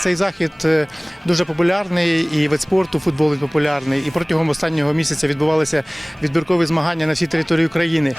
Цей захід е, дуже популярний, і вид спорту футбол популярний. І протягом останнього місяця відбувалися відбіркові змагання на всій території України.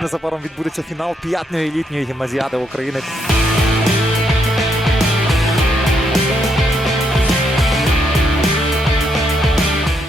Незабаром відбудеться фінал п'ятної літньої гімназіади України.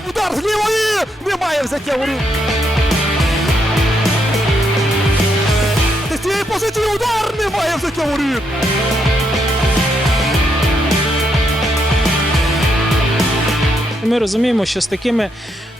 Удар з лівої! Немає взяття воріт! З цієї позиції удар! Немає взяття воріт! І Ми розуміємо, що з такими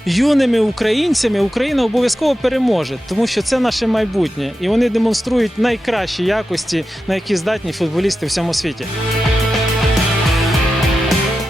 юними українцями Україна обов'язково переможе, тому що це наше майбутнє, і вони демонструють найкращі якості, на які здатні футболісти в всьому світі.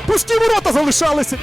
Пусті ворота залишалися!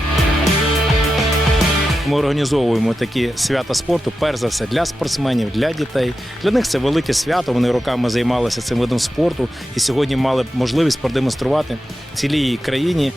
Ми організовуємо такі свята спорту, перш за все, для спортсменів, для дітей. Для них це велике свято. Вони роками займалися цим видом спорту і сьогодні мали можливість продемонструвати цілій країні,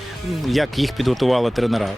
як їх підготували тренера.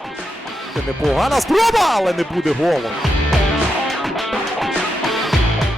Це непогана спроба, але не буде голу.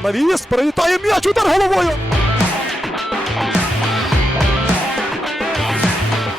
Навіс перелітає м'яч, удар головою.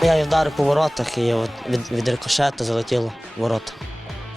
Я вдарив по воротах і від, від рикошета залетіло в ворота.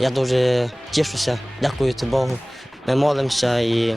Я дуже тішуся, дякуючи Богу. Ми молимося і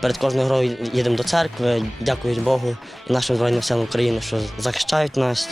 перед кожною грою їдемо до церкви, дякуючи Богу і нашим Збройним силам України, що захищають нас.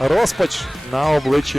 Розпач на обличчі.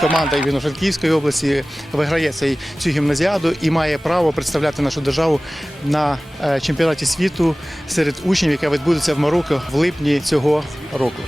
Команда Івано-Франківської області виграє цей, цю гімназіаду і має право представляти нашу державу на е, чемпіонаті світу серед учнів, яка відбудеться в Марокко в липні цього року.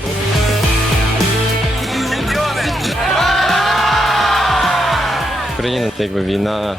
Україна це якби війна,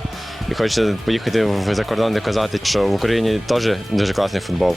і хочеться поїхати за кордон доказати, що в Україні теж дуже класний футбол.